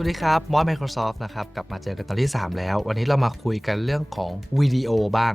วัสดีครับ มอส Microsoft นะครับ กลับมาเจอกันตอนที่ 3 แล้ว วันนี้เรามาคุยกันเรื่องของวิดีโอบ้าง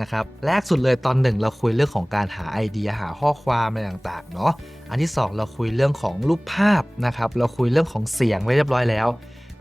นะครับ แรกสุดเลยตอนหนึ่งเราคุยเรื่องของการหาไอเดียหาข้อความอะไรต่างๆ เนาะ อันที่ 2 เราคุยเรื่องของรูปภาพนะครับ เราคุยเรื่องของเสียงไว้เรียบร้อยแล้ว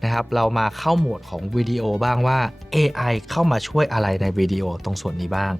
นะครับ เรามาเข้าโหมดของวิดีโอบ้างว่า AI เข้ามาช่วยอะไรในวิดีโอตรงส่วนนี้บ้าง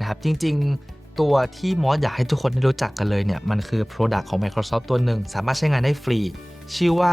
นะครับ จริง ๆตัวที่มอสอยากให้ทุกคนได้รู้จักกันเลยเนี่ย มันคือ Product ของ Microsoft ตัวหนึ่ง สามารถใช้งานได้ฟรี ชื่อว่า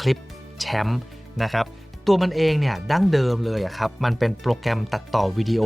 คลิป แชมป์นะครับ ตัวมันเองเนี่ยดั้งเดิมเลยครับ มันเป็นโปรแกรมตัดต่อวิดีโอ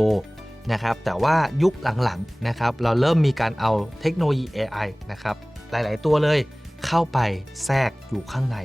นะครับ แต่ว่ายุคหลังๆนะครับ เราเริ่มมีการเอาเทคโนโลยี AI นะครับ หลายๆตัวเลยเข้าไปแทรกอยู่ข้างใน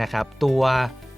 นะครับ ตัว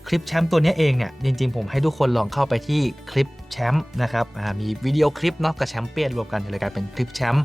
คลิปแชมป์ตัวนี้เองเนี่ย จริงๆ ผมให้ทุกคนลองเข้าไปที่คลิปแชมป์นะครับมีวิดีโอคลิปเนาะกับแชมเปี้ยนรวมกันเลยกลายเป็นคลิปแชมป์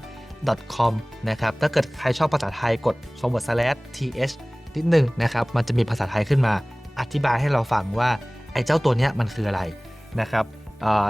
com นะครับ ถ้าเกิดใครชอบภาษาไทยกด forward slash th นิดหนึ่งนะครับ มันจะมีภาษาไทยขึ้นมา อธิบายให้เราฟังว่าไอ้เจ้าตัวนี้มันคืออะไรนะครับ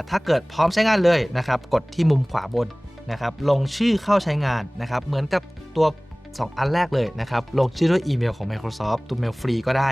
ถ้าเกิดพร้อมใช้งานเลยนะครับ กดที่มุมขวาบนนะครับ ลงชื่อเข้าใช้งานนะครับ เหมือนกับตัว 2 อันแรกเลยนะครับ ลงชื่อด้วยอีเมลของ Microsoft ตัวเมลฟรีก็ได้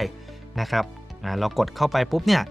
นะครับเรากดเข้าไปปุ๊บเนี่ย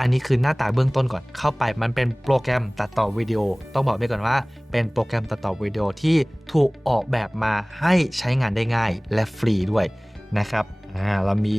อันนี้คือหน้าตาเบื้องต้นก่อน เข้าไปมันเป็นโปรแกรมตัดต่อวิดีโอ ต้องบอกไว้ก่อนว่า เป็นโปรแกรมตัดต่อวิดีโอที่ถูกออกแบบมาให้ใช้งานได้ง่ายและฟรีด้วยนะครับเรามี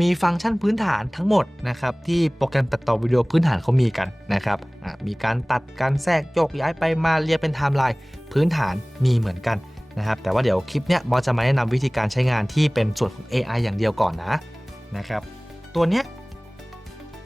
มีฟังก์ชันพื้นฐานทั้งหมดนะครับที่โปรแกรมตัดต่อวิดีโอพื้นฐานเขามีกันนะครับมีการตัดการแทรกโยกย้ายไปมาเรียกเป็นไทม์ไลน์พื้นฐานมีเหมือนกันนะครับแต่ว่าเดี๋ยวคลิปเนี้ยบอจะมาแนะนำวิธีการใช้งานที่เป็นส่วนของ AI อย่างเดียวก่อนนะนะครับตัวเนี้ย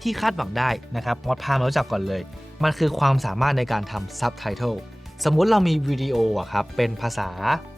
ที่คาดหวังได้นะครับมอดพามารู้จักก่อนเลย มันคือความสามารถในการทำซับไตเติลสมมุติเรามีวิดีโออะครับเป็นภาษา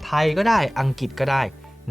ไทยก็ได้อังกฤษก็ได้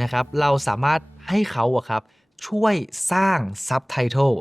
นะครับเราสามารถให้เขาอะครับ ช่วยสร้างซับไตเติล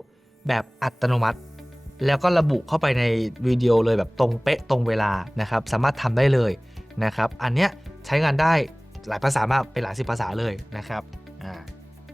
แบบอัตโนมัติ แล้วก็ระบุเข้าไปในวิดีโอเลยแบบตรงเป๊ะตรงเวลานะครับ สามารถทำได้เลยนะครับ อันเนี้ยใช้งานได้หลายภาษามากเป็นหลายสิบภาษาเลยนะครับอ่า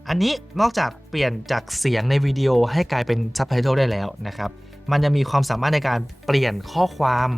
อันนี้นอกจากเปลี่ยนจากเสียงในวิดีโอให้กลายเป็นซับไตเติลได้แล้วนะครับ มันจะมีความสามารถในการเปลี่ยนข้อความ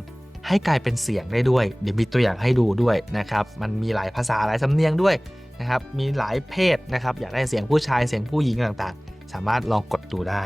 ให้กลายเป็นเสียงได้ด้วย เดี๋ยวมีตัวอย่างให้ดูด้วยนะครับ มันมีหลายภาษาหลายสำเนียงด้วย นะครับมีหลายเพศนะครับอยากได้เสียงผู้ชายเสียงผู้หญิงต่างๆ สามารถลองกดดูได้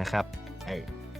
นะครับ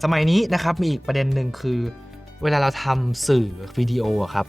สมัยนี้นะครับมีอีกประเด็นหนึ่งคือ เวลาเราทำสื่อวิดีโอครับ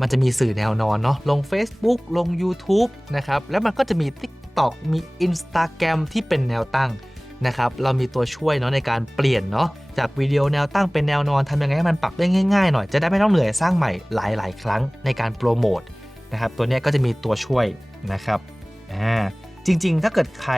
มันจะมีสื่อแนวนอนเนาะลง Facebook ลง YouTube นะครับแล้วมันก็จะมี TikTok มี Instagram ที่เป็นแนวตั้งนะครับเรามีตัวช่วยเนาะในการเปลี่ยนเนาะจากวิดีโอแนวตั้งเป็นแนวนอนทำยังไงให้มันปรับได้ง่ายๆหน่อยจะได้ไม่ต้องเหนื่อยสร้างใหม่หลาย ๆ ครั้งในการโปรโมท นะครับ ตัวนี้ก็จะมีตัวช่วยนะครับอ่าจริง ๆ ถ้าเกิดใคร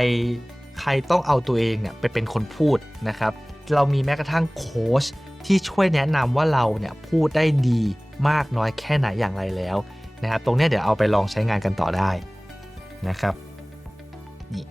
ใครต้องเอาตัวเองเนี่ยไปเป็นคนพูดนะครับ เรามีแม้กระทั่งโค้ชที่ช่วยแนะนำว่าเราเนี่ยพูดได้ดีมากน้อยแค่ไหนอย่างไรแล้วนะครับ ตรงนี้เดี๋ยวเอาไปลองใช้งานกันต่อได้นะครับนี่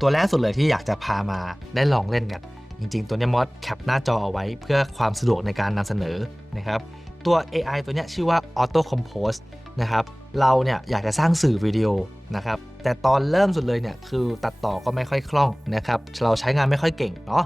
ตัวแรกสุดเลยที่อยากจะพามาได้ลองเล่นกัน จริง ๆ ตัวนี้มอสแคปหน้าจอเอาไว้เพื่อความสะดวกในการนำเสนอนะครับ ตัว AI ตัวนี้ชื่อว่า Auto Compose นะครับเราเนี่ยอยากจะสร้างสื่อวิดีโอนะครับแต่ตอนเริ่มสุดเลยเนี่ยคือตัดต่อก็ไม่ค่อยคล่องนะครับเราใช้งานไม่ค่อยเก่งเนาะ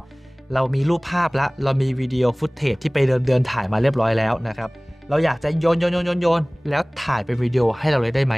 เรามีรูปภาพแล้วเรามีวิดีโอฟุตเทจที่ไปเดินเดินถ่ายมาเรียบร้อยแล้วนะครับเราอยากจะโยนโยนโยนโยนโยนแล้วถ่ายเป็นวิดีโอให้เราเลยได้ไหม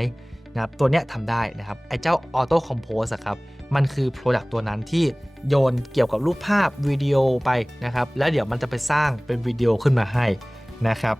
นะครับตัวเนี้ยทำได้นะครับไอ้เจ้า Auto Compose ครับมันคือ Product ตัวนั้นที่โยนเกี่ยวกับรูปภาพวิดีโอไปนะครับแล้วเดี๋ยวมันจะไปสร้างเป็นวิดีโอขึ้นมาให้ นะครับ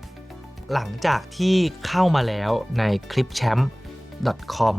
หลังจากที่เข้ามาแล้วใน clipchamp.com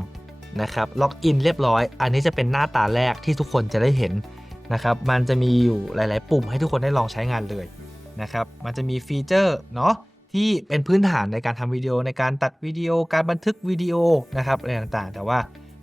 นะครับล็อกอินเรียบร้อย อันนี้จะเป็นหน้าตาแรกที่ทุกคนจะได้เห็นนะครับ มันจะมีอยู่หลาย ๆ ปุ่มให้ทุกคนได้ลองใช้งานเลยนะครับ มันจะมีฟีเจอร์เนาะที่เป็นพื้นฐานในการทำวิดีโอในการตัดวิดีโอการบันทึกวิดีโอนะครับอะไรต่างๆ แต่ว่า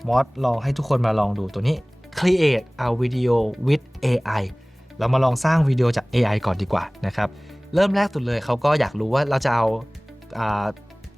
มอสลองให้ทุกคนมาลองดูตัวนี้ create a video with AI เรามาลองสร้างวิดีโอจาก AI ก่อนดีกว่านะครับ เริ่มแรกสุดเลยเขาก็อยากรู้ว่าเราจะเอา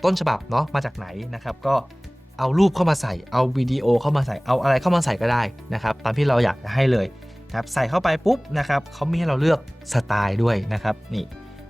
ต้นฉบับเนาะมาจากไหนนะครับ ก็เอารูปเข้ามาใส่ เอาวิดีโอเข้ามาใส่ เอาอะไรเข้ามาใส่ก็ได้นะครับ ตามที่เราอยากจะให้เลยนะครับใส่เข้าไปปุ๊บนะครับเขามีให้เราเลือกสไตล์ด้วยนะครับนี่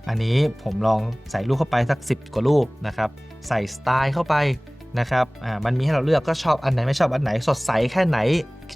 อันนี้ผมลองใส่รูปเข้าไปสัก 10 กว่ารูปนะครับใส่สไตล์เข้าไปนะครับอ่ามันมีให้เราเลือกก็ชอบอันไหนไม่ชอบอันไหนสดใสแค่ไหน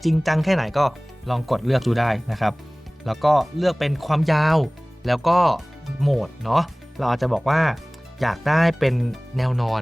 จริงจังแค่ไหนก็ลองกดเลือกดูได้นะครับ แล้วก็เลือกเป็นความยาว แล้วก็ โหมดเนาะเราอาจจะบอกว่าอยากได้เป็นแนวนอน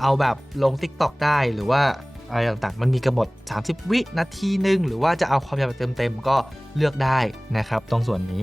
เอาแบบลง TikTok ได้หรือว่าอะไรต่างๆ มันมีกำหนด 30 วินาทีหนึ่งหรือว่าจะเอาความยาวแบบเต็มๆก็เลือกได้นะครับตรงส่วนนี้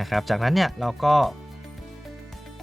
นะครับ จากนั้นเนี่ยเราก็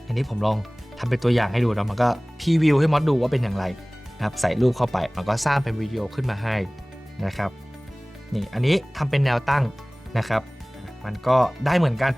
อันนี้ผมลองทำเป็นตัวอย่างให้ดูแล้วมันก็พรีวิวให้มอสดูว่าเป็นอย่างไรนะครับใส่รูปเข้าไปมันก็สร้างเป็นวิดีโอขึ้นมาให้นะครับนี่อันนี้ทำเป็นแนวตั้งนะครับ มันก็ได้เหมือนกัน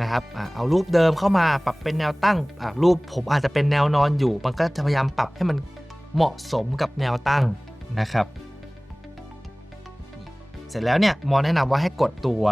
นะครับเอารูปเดิมเข้ามาปรับเป็นแนวตั้งรูปผมอาจจะเป็นแนวนอนอยู่ มันก็จะพยายามปรับให้มันเหมาะสมกับแนวตั้งนะครับ เสร็จแล้วเนี่ยมอแนะนำว่าให้กดตัว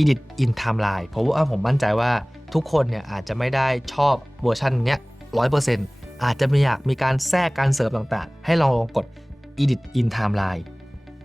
edit in timeline เพราะว่าผมมั่นใจว่าทุกคนเนี่ยอาจจะไม่ได้ชอบเวอร์ชันเนี้ยร้อยเปอร์เซ็นต์อาจจะมีอยากมีการแทรกการเสริมต่างๆ ให้ลองกด edit in timeline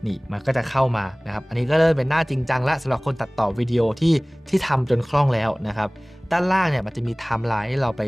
นี่มันก็จะเข้ามานะครับ อันนี้ก็เริ่มเป็นหน้าจริงจังและสำหรับคนตัดต่อวิดีโอที่ที่ทำจนคล่องแล้วนะครับ ด้านล่างเนี่ยมันจะมีไทม์ไลน์ให้เราไป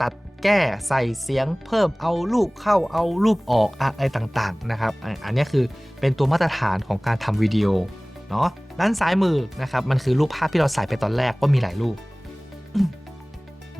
ตัดแก้ใส่เสียงเพิ่มเอารูปเข้าเอารูปออกอะไรต่างๆนะครับ อันนี้คือเป็นตัวมาตรฐานของการทำวิดีโอเนาะด้านซ้ายมือนะครับมันคือรูปภาพที่เราใส่ไปตอนแรกก็มีหลายรูป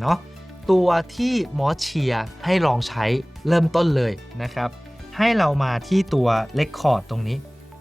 เนาะตัวที่มอสเชียให้ลองใช้เริ่มต้นเลยนะครับ ให้เรามาที่ตัวเลคคอร์ดตรงนี้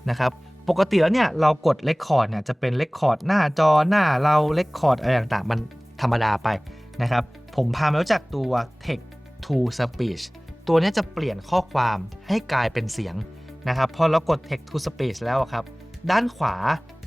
นะครับ ปกติแล้วเนี่ยเรากดเลคคอร์ดเนี่ยจะเป็นเลคคอร์ดหน้าจอหน้าเราเลคคอร์ดอะไรต่างๆ มันธรรมดาไปนะครับ ผมพามารู้จักตัว text to speech ตัวนี้จะเปลี่ยนข้อความให้กลายเป็นเสียงนะครับ พอเรากด text to speech แล้วครับ ด้านขวา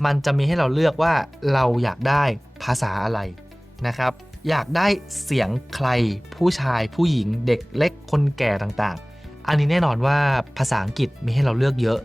มันจะมีให้เราเลือกว่าเราอยากได้ภาษาอะไรนะครับ อยากได้เสียงใครผู้ชายผู้หญิงเด็กเล็กคนแก่ต่างๆ อันนี้แน่นอนว่าภาษาอังกฤษมีให้เราเลือกเยอะ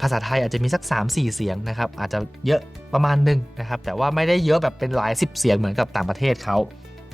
ภาษาไทยอาจจะมีสัก 3-4 เสียงนะครับ อาจจะเยอะประมาณหนึ่งนะครับ แต่ว่าไม่ได้เยอะแบบเป็นหลาย 10 เสียงเหมือนกับต่างประเทศเขา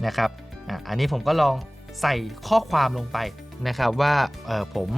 นะครับอะอันนี้ผมก็ลองใส่ข้อความลงไปนะครับว่าเออผม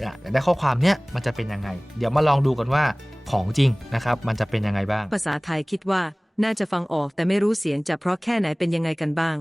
อยากได้ข้อความเนี้ยมันจะเป็นยังไง เดี๋ยวมาลองดูกันว่าของจริงนะครับ มันจะเป็นยังไงบ้าง ภาษาไทยคิดว่าน่าจะฟังออกแต่ไม่รู้เสียงจะเพราะแค่ไหนเป็นยังไงกันบ้าง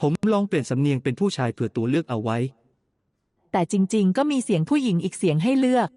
ผมลองเปลี่ยนสำเนียงเป็นผู้ชายเผื่อตัวเลือกเอาไว้ แต่จริงๆ ก็มีเสียงผู้หญิงอีกเสียงให้เลือก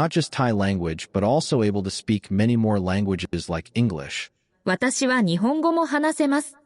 Not just Thai language, but also able to speak many more languages like English. 私は日本語も話せます。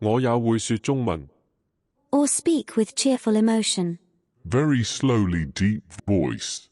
我也會說中文。 or speak with cheerful emotion. Very slowly, deep voice.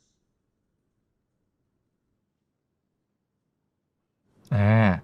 อ่า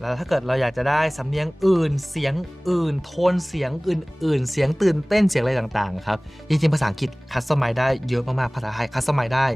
แล้วถ้าเกิดเราอยากจะได้สำเนียงอื่น เสียงอื่น โทนเสียงอื่น ๆ เสียงตื่นเต้นเสียงอะไรต่างๆครับ จริงๆ ภาษาอังกฤษคัสตอมไมได้เยอะมากๆ ภาษาไทยคัสตอมไมได้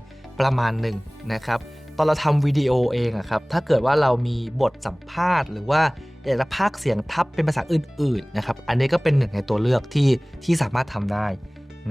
ประมาณหนึ่งนะครับ ตอนเราทำวิดีโอเองอะครับ ถ้าเกิดว่าเรามีบทสัมภาษณ์ หรือว่าอยากจะพากเสียงทับเป็นภาษาอื่น ๆ นะครับ อันนี้ก็เป็นหนึ่งในตัวเลือกที่ที่สามารถทำได้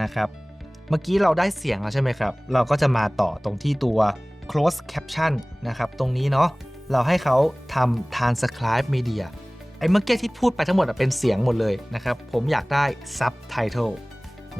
นะครับ เมื่อกี้เราได้เสียงแล้วใช่ไหมครับ เราก็จะมาต่อตรงที่ตัว close caption นะครับ ตรงนี้เนาะ เราให้เขาทำ transcribe media ไอ้เมื่อกี้ที่พูดไปทั้งหมดเป็นเสียงหมดเลยนะครับ ผมอยากได้ subtitle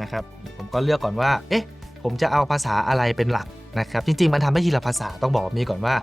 นะครับ ผมก็เลือกก่อนว่า เอ๊ะ ผมจะเอาภาษาอะไรเป็นหลักนะครับ จริง ๆ มันทำได้ทีละภาษาต้องบอกแบบนี้ก่อนว่า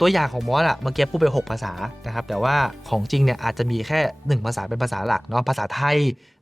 ตัวอย่างของมอสอะเมื่อกี้พูดไป 6 ภาษานะครับ แต่ว่าของจริงเนี่ยอาจจะมีแค่ 1 ภาษาเป็นภาษาหลักเนาะภาษาไทย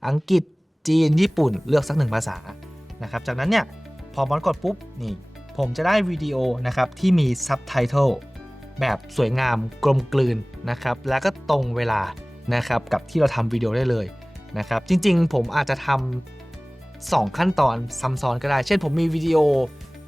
อังกฤษจีน ญี่ปุ่นเลือกสักหนึ่งภาษานะครับจากนั้นเนี่ยพอมอนกดปุ๊บนี่ผมจะได้วิดีโอนะครับที่มีซับไตเติล แบบสวยงามกลมกลืนนะครับ แล้วก็ตรงเวลานะครับกับที่เราทำวิดีโอได้เลยนะครับ จริงๆ ผมอาจจะทำสองขั้นตอนซ้ำซ้อนก็ได้ เช่นผมมีวิดีโอ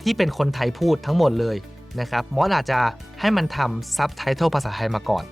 ที่เป็นคนไทยพูดทั้งหมดเลยนะครับมอสอาจจะให้มันทำซับไตเติลภาษาไทยมาก่อน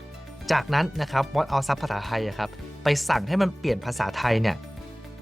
จากนั้นนะครับมอสเอาซับภาษาไทยอะครับไปสั่งให้มันเปลี่ยนภาษาไทยเนี่ย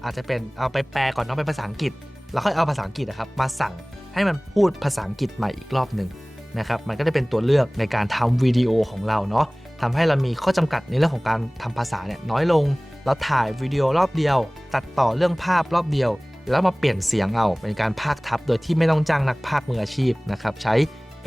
อาจจะเป็นเอาไปแปลก่อนเนาะเป็นภาษาอังกฤษ แล้วค่อยเอาภาษาอังกฤษนะครับมาสั่งให้มันพูดภาษาอังกฤษใหม่อีกรอบหนึ่ง นะครับมันก็จะเป็นตัวเลือกในการทำวิดีโอของเราเนาะทำให้เรามีข้อจำกัดในเรื่องของการทำภาษาเนี่ยน้อยลง เราถ่ายวิดีโอรอบเดียว ตัดต่อเรื่องภาพรอบเดียว แล้วมาเปลี่ยนเสียงเอาเป็นการพากย์ทับ โดยที่ไม่ต้องจ้างนักพากย์มืออาชีพนะครับใช้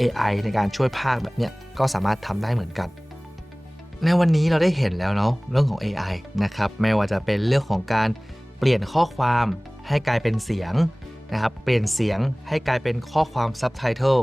AI ในการช่วยพากย์แบบเนี้ยก็สามารถทำได้เหมือนกัน ในวันนี้เราได้เห็นแล้วเนาะเรื่องของ AI นะครับไม่ว่าจะเป็นเรื่องของการเปลี่ยนข้อความให้กลายเป็นเสียงนะครับเปลี่ยนเสียงให้กลายเป็นข้อความซับไตเติล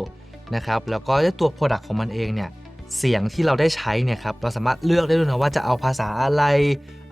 นะครับแล้วก็ด้วยตัว Product ของมันเองเนี่ยเสียงที่เราได้ใช้เนี่ยครับเราสามารถเลือกได้ด้วยนะว่าจะเอาภาษาอะไร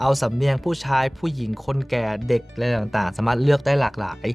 เอาสำเนียงผู้ชายผู้หญิงคนแก่เด็กอะไรต่างๆ สามารถเลือกได้หลากหลาย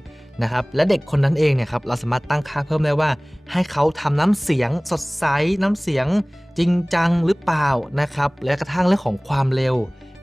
นะครับและเด็กคนนั้นเองเนี่ยครับเราสามารถตั้งค่าเพิ่มได้ว่า ให้เขาทำน้ำเสียงสดใสน้ำเสียงจริงจังหรือเปล่านะครับและกระทั่งเรื่องของความเร็ว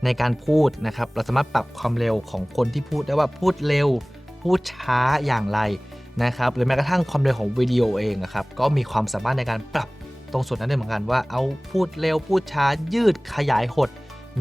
ในการพูดนะครับเราสามารถปรับความเร็วของคนที่พูดได้ว่าพูดเร็ว พูดช้าอย่างไร นะครับหรือแม้กระทั่งความเร็วของวิดีโอเองอะครับก็มีความสามารถในการปรับตรงส่วนนั้นได้เหมือนกันว่าเอาพูดเร็วพูดช้ายืดขยายหด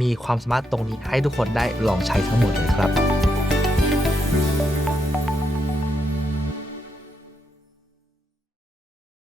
มีความสามารถตรงนี้ให้ทุกคนได้ลองใช้ทั้งหมดเลยครับ